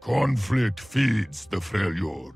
Conflict feeds the Freljord.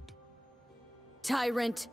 Tyrant!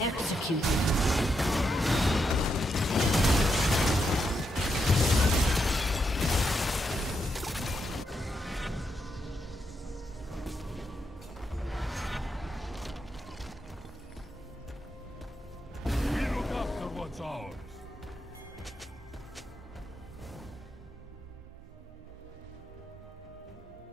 Executed.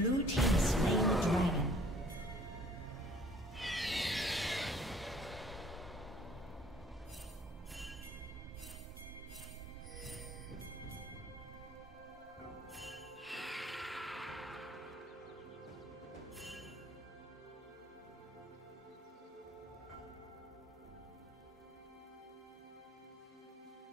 Blue team.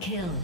Kill.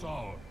It's ours.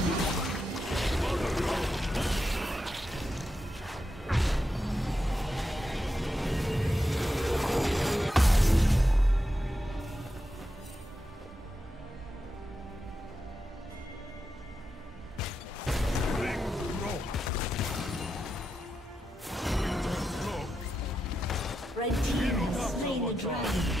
Red